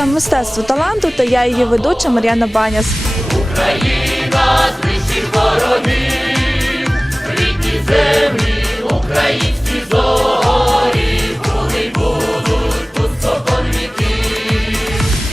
Рубрика Мистецтво таланту та я її ведуча Мар'яна Баняс.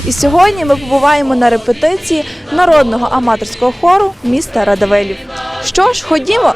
І сьогодні ми побуваємо на репетиції народного аматорського хору міста Радивилів. Що ж, ходімо.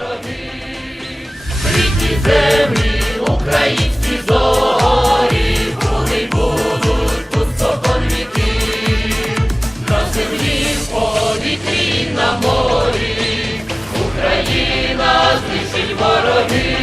вороги,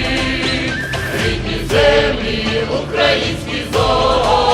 рідні землі, українські зорі.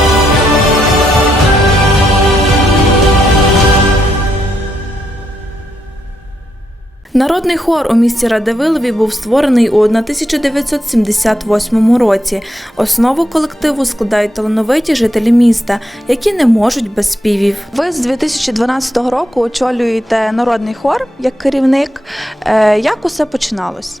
Народний хор у місті Радивилові був створений у 1978 році. Основу колективу складають талановиті жителі міста, які не можуть без співів. Ви з 2012 року очолюєте народний хор як керівник. Е, Як усе починалось?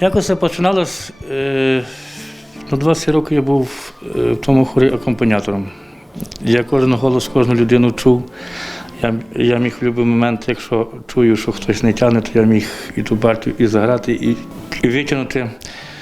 Як усе починалось? Е, На 20 років я був е, в тому хорі акомпаніатором. Я кожен голос, кожну людину чув. Я, я міг в будь-який момент, якщо чую, що хтось не тягне, то я міг і ту партію і заграти, і, і витягнути.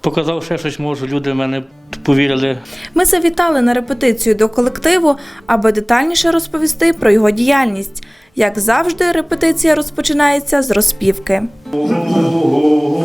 Показав ще щось можу, люди в мене повірили. Ми завітали на репетицію до колективу, аби детальніше розповісти про його діяльність. Як завжди, репетиція розпочинається з розпівки. Добренько.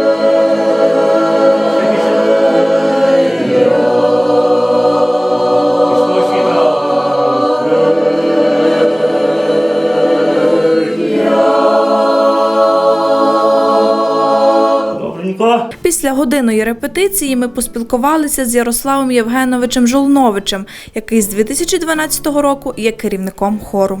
Після годинної репетиції ми поспілкувалися з Ярославом Євгеновичем Жолновичем, який з 2012 року є керівником хору.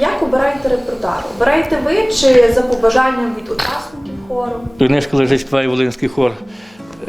Як обираєте репертуар? Обираєте ви чи за побажанням від учасників хору? Книжка лежить співає Волинський хор.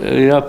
Е, Я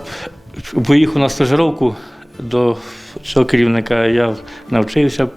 поїхав на стажировку до цього керівника, я навчився,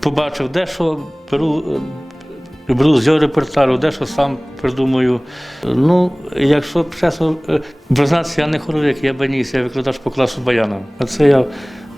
побачив дещо, беру, е, беру з його репертуару, дещо сам придумую. Ну, якщо чесно, е, признатися, я не хоровик, я баніс, я викладач по класу баяна. А це я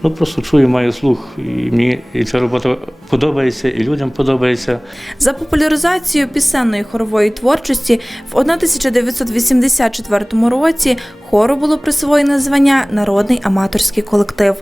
ну, просто чую, маю слух, і мені і ця робота подобається, і людям подобається. За популяризацію пісенної хорової творчості в 1984 році хору було присвоєне звання Народний аматорський колектив.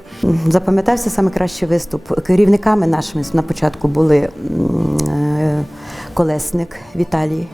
Запам'ятався саме кращий виступ. Керівниками нашими на початку були е, колесник Віталій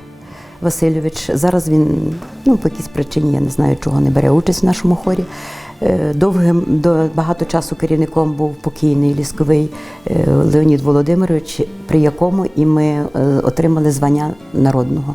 Васильович. Зараз він ну, по якійсь причині, я не знаю, чого не бере участь в нашому хорі. Е, Довгим до багато часу керівником був покійний лісковий е, Леонід Володимирович, при якому і ми е, отримали звання народного.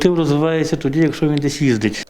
Колектив розвивається тоді, якщо він десь їздить.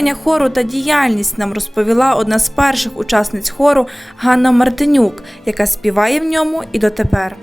Створення хору та діяльність нам розповіла одна з перших учасниць хору Ганна Мартинюк, яка співає в ньому і дотепер.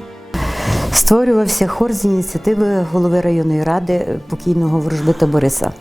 Створювався хор з ініціативи голови районної ради покійного ворожбита Бориса.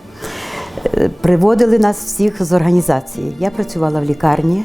Е, Приводили нас всіх з організації. Я працювала в лікарні.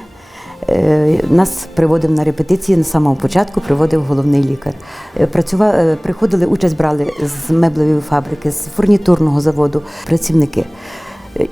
е, Нас приводив на репетиції на самого початку, приводив головний лікар. Е, Працюва, е, приходили, участь брали з меблевої фабрики, з фурнітурного заводу працівники.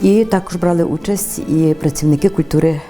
І також брали участь і працівники культури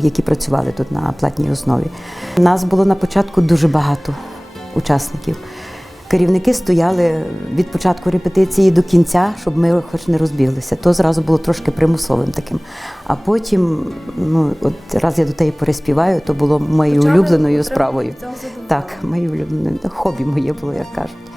які працювали тут на платній основі. Нас було на початку дуже багато учасників. Керівники стояли від початку репетиції до кінця, щоб ми хоч не розбіглися. То зразу було трошки примусовим таким. А потім, ну от раз я до тієї пори співаю, то було моєю Почали улюбленою справою. Так, моє улюблене хобі моє було, як кажуть.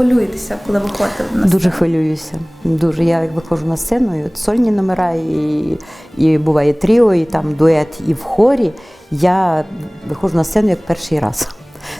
Хвилюєтеся, коли виходите на Дуже хвилююся. Дуже. Я як виходжу на сцену, і от сольні номера, і, і буває тріо, і там дует, і в хорі. Я виходжу на сцену як перший раз.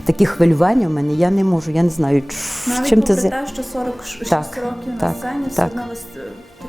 Такі хвилювання в мене я не можу, я не знаю, Навіть чим це попри за те, що 46 Так, років на так, сцені, все одно вас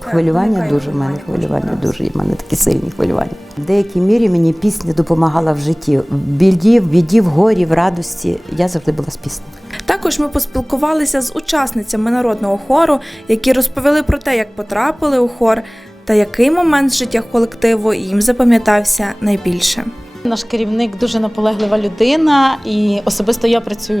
хвилювання дуже в мене хвилювання дуже. В мене такі сильні хвилювання. В деякій мірі мені пісня допомагала в житті. В біді, в біді, в горі, в радості. Я завжди була з піснею. Також ми поспілкувалися з учасницями народного хору, які розповіли про те, як потрапили у хор та який момент з життя колективу їм запам'ятався найбільше. Наш керівник дуже наполеглива людина, і особисто я працюю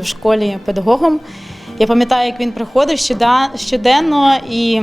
в школі педагогом. Я пам'ятаю, як він приходив щоденно і,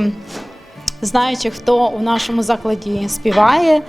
знаючи, хто у нашому закладі співає,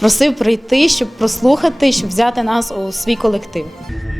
просив прийти, щоб прослухати, щоб взяти нас у свій колектив.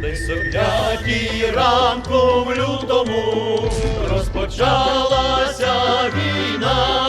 Десь о п'ятій ранку в лютому розпочалася війна,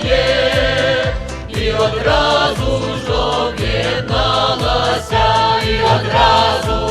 своє, і одразу ж об'єдналася, і одразу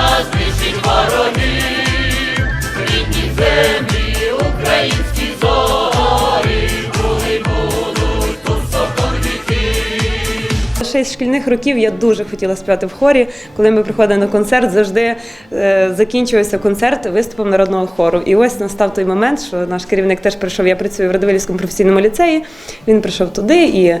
Ще шкільних років я дуже хотіла співати в хорі. Коли ми приходили на концерт, завжди е, закінчувався концерт виступом народного хору. І ось настав той момент, що наш керівник теж прийшов. Я працюю в Радивилівському професійному ліцеї. Він прийшов туди і е,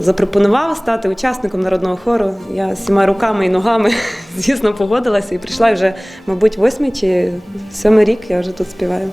запропонував стати учасником народного хору. Я всіма руками і ногами, звісно, погодилася і прийшла вже, мабуть, восьмий чи сьомий рік я вже тут співаю.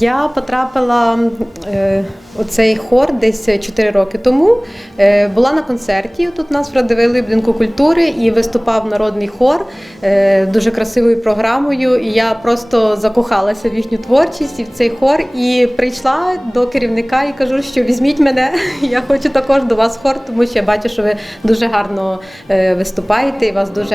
Я потрапила е, у цей хор десь 4 роки тому. Е, Була на концерті тут нас в Радивилі будинку культури і виступав народний хор е, дуже красивою програмою. І я просто закохалася в їхню творчість і в цей хор. І прийшла до керівника і кажу, що візьміть мене. Я хочу також до вас хор, тому що я бачу, що ви дуже гарно е, виступаєте, і у вас дуже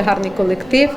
гарний колектив.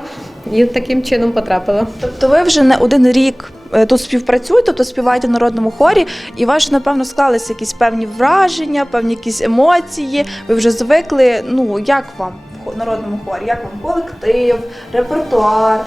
І таким чином потрапила. Тобто ви вже не один рік е, тут співпрацюєте, тобто співаєте в народному хорі, і у напевно, склалися якісь певні враження, певні якісь емоції. Ви вже звикли. Ну як вам в народному хорі? Як вам колектив, репертуар?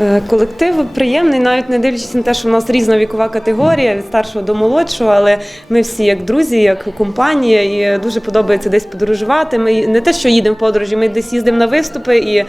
Е, Колектив приємний, навіть не дивлячись на те, що в нас різна вікова категорія від старшого до молодшого, але ми всі як друзі, як компанія, і дуже подобається десь подорожувати. Ми не те, що їдемо в подорожі, ми десь їздимо на виступи, і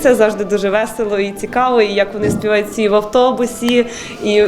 це завжди дуже весело і цікаво. І як вони співають всі в автобусі, і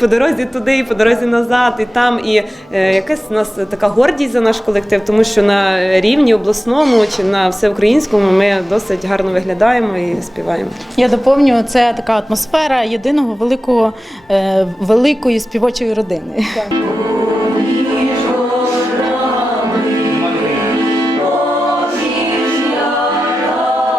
по дорозі туди, і по дорозі назад, і там. І е, якась у нас така гордість за наш колектив, тому що на рівні обласному чи на всеукраїнському ми досить гарно виглядаємо і співаємо. Я доповню, це така атмосфера єдиного великого е, великої співочої родини.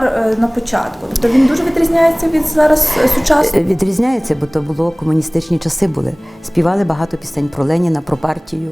Ре- е, на початку? Тобто він дуже відрізняється від зараз е, сучасного? Відрізняється, бо то було комуністичні часи були. Співали багато пісень про Леніна, про партію.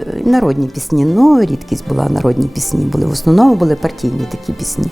Е, Народні пісні. Ну, рідкість була народні пісні. Були в основному були партійні такі пісні.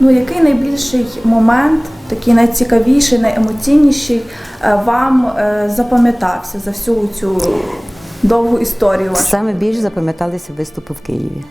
Ну який найбільший момент, такий найцікавіший, найемоційніший е, вам е, запам'ятався за всю цю довгу історію вашу? Саме більш запам'яталися виступи в Києві,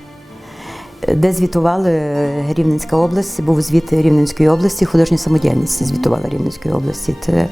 де звітували Рівненська область, був звіт Рівненської області, художня самодіяльність звітувала Рівненської області. Це е,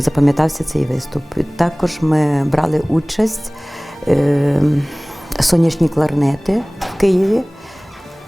запам'ятався цей виступ. Також ми брали участь е, сонячні кларнети в Києві.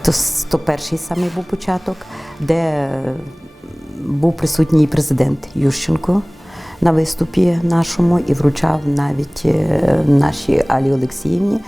То, то перший самий був початок, де е, був присутній президент Ющенко. на виступі нашому і вручав навіть нашій Алі Олексіївні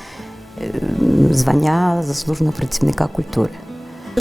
звання заслуженого працівника культури.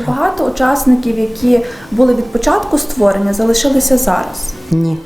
Багато учасників, які були від початку створення, залишилися зараз. Ні.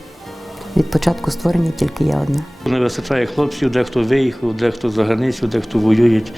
Від початку створення тільки я одна. Не вистачає хлопців, дехто виїхав, дехто за границю, дехто воюють.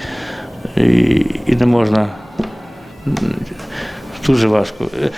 І, і не можна. Дуже важко. Е,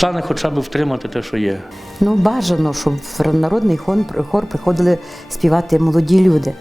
Плани хоча б втримати те, що є. Ну, бажано, щоб в народний хор, хор приходили співати молоді люди,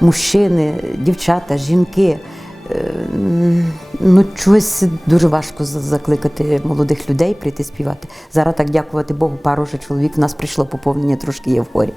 мужчини, дівчата, жінки. Е, Ну, чогось дуже важко закликати молодих людей прийти співати. Зараз так дякувати Богу, пару вже чоловік в нас прийшло поповнення, трошки є в хорі.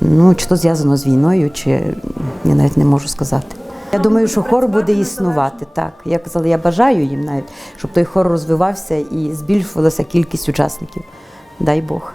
Ну, чи то зв'язано з війною, чи я навіть не можу сказати. Я думаю, що хор буде існувати. Так, я казала, я бажаю їм навіть, щоб той хор розвивався і збільшувалася кількість учасників. Дай Бог.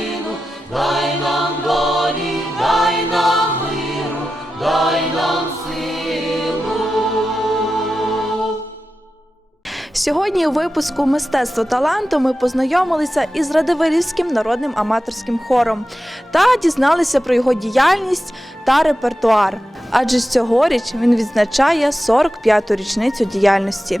Сьогодні у випуску Мистецтво таланту ми познайомилися із Радивилівським народним аматорським хором та дізналися про його діяльність та репертуар. Адже цьогоріч він відзначає 45-ту річницю діяльності.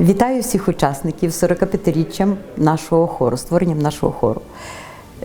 Вітаю всіх учасників 45-річчям нашого хору, створенням нашого хору.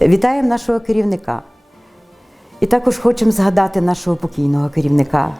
Вітаємо нашого керівника. І також хочемо згадати нашого покійного керівника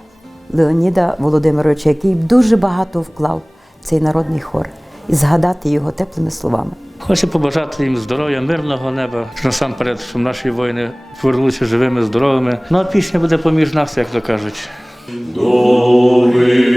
Леоніда Володимировича, який дуже багато вклав цей народний хор, і згадати його теплими словами. Хочу побажати їм здоров'я, мирного неба. Насамперед, щоб наші воїни повернулися живими, здоровими. Ну а пісня буде поміж нас, як то кажуть. Доми